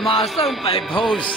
马上摆 pose。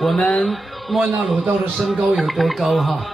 我们莫那鲁道的身高有多高哈？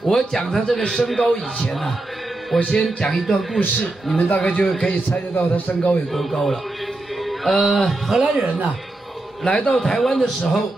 我讲他这个身高以前呢、我先讲一段故事，你们大概就可以猜得到他身高有多高了。呃，荷兰人呐、来到台湾的时候，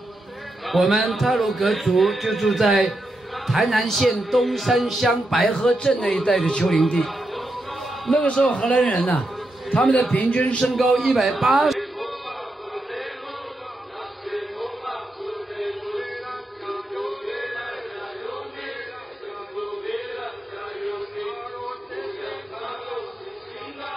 我们泰鲁格族就住在台南县东山乡白河镇那一带的丘陵地。那个时候荷兰人呐、他们的平均身高一百八。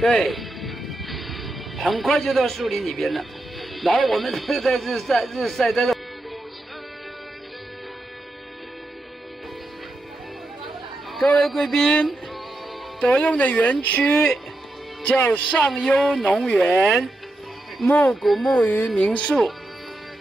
对，很快就到树林里边了。然后我们在日晒日晒在这。各位贵宾，德用的园区叫上优农园，木谷木鱼民宿。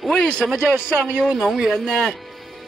为什么叫上优农园呢？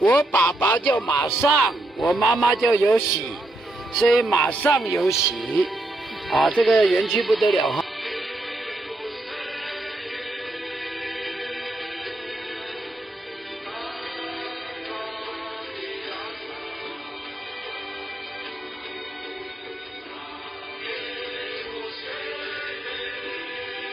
我爸爸叫马上，我妈妈叫有喜，所以马上有喜。啊，这个园区不得了哈！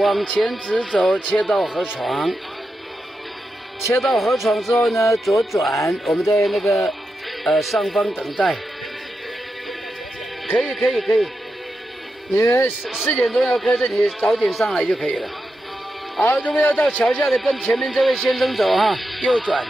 往前直走，切到河床。切到河床之后呢，左转，我们在那个呃上方等待。可以，可以，可以。你们四四点钟要开车，你早点上来就可以了。好，如果要到桥下的，跟前面这位先生走哈，右转。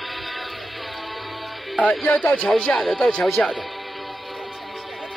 啊，要到桥下的，到桥下的。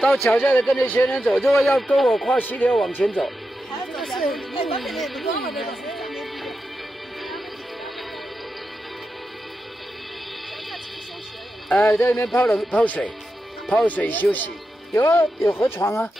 到桥下的跟着先生走，如果要跟我跨溪流往前走。哎，在那边泡冷泡水，泡水休息。有有河床啊，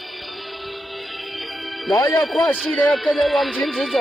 然后要跨溪的要跟着往前直走。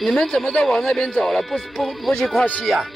你们怎么都往那边走了？不不不去跨溪啊？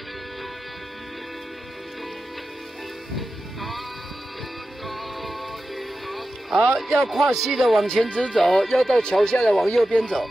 好，要跨溪的往前直走，要到桥下的往右边走。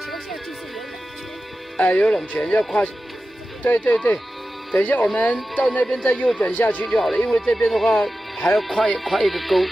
桥下就是有冷泉。哎，有冷泉，要跨。对对对，等一下我们到那边再右转下去就好了，因为这边的话还要跨跨一个沟。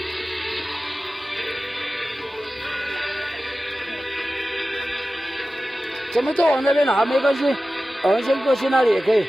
怎么都往那边拿没关系，我们先过去那里也可以。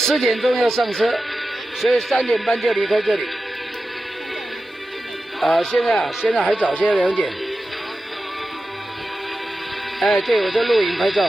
四点钟要上车，所以三点半就离开这里。啊，现在啊，现在还早，现在两点。哎，对，我在录影拍照。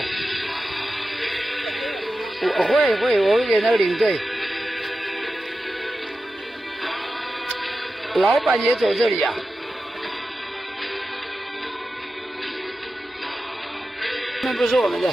我会会，我会给那个领队。老板也走这里啊。那不是我们的，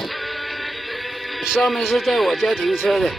上面是在我家停车的。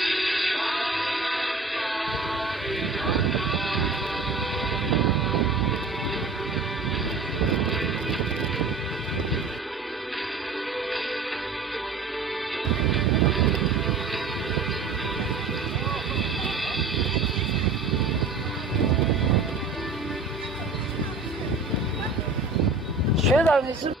你是？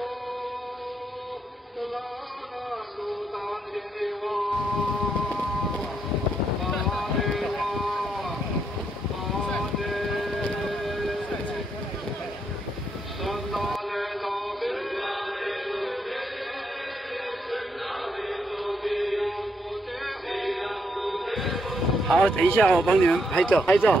好，等一下，我帮你们拍照，拍照。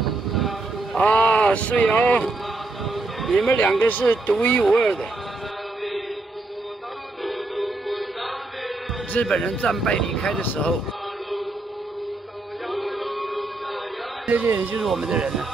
啊，是哦，你们两个是独一无二的。日本人战败离开的时候，这些人就是我们的人了。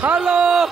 Hello，Hello。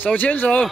手牵手，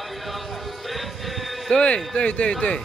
对对对对，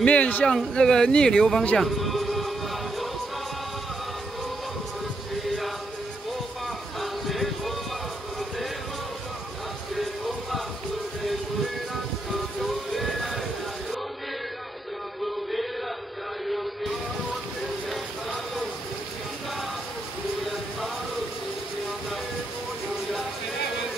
面向那个逆流方向。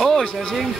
哦，小心！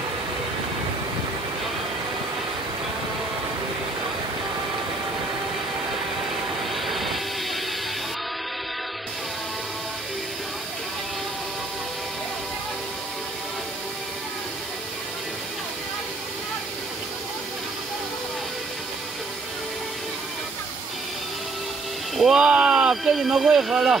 跟你们会合了，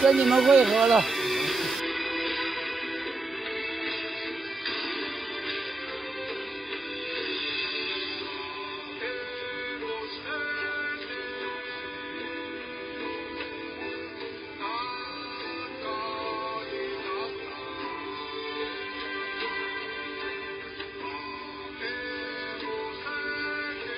跟你们会合了。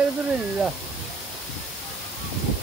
这，个是不是你的？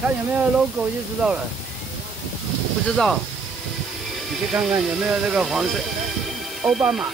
看有没有 logo 就知道了。不知道，你去看看有没有那个黄色奥巴马。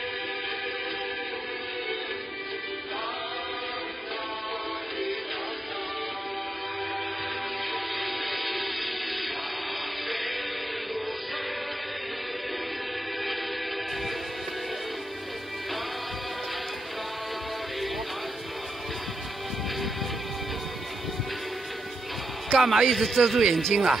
干嘛一直遮住眼睛啊？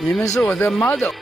你们是我的 model。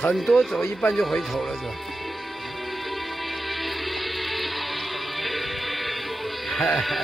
很多走一半就回头了，是吧？哈哈。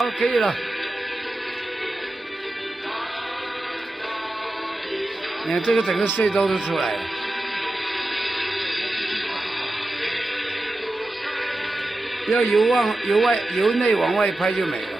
哦，可以了。你看，这个整个隧道都出来了。要由往由外由内往外拍就没了。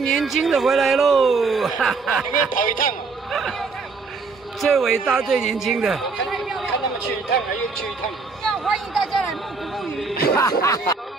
最年轻的回来喽！哈哈，要跑一趟最伟大、最年轻的。看看他们去一趟，还又去一趟。要欢迎大家来目睹木鱼。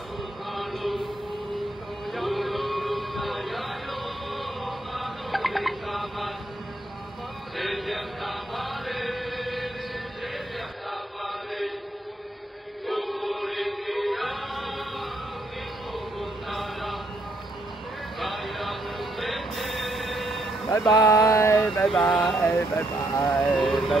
拜拜拜拜拜拜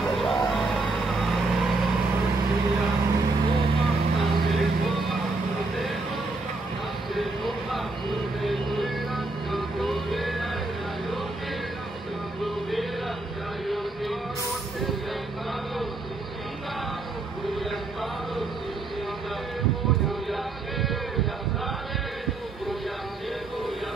拜拜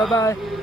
好了，拜拜。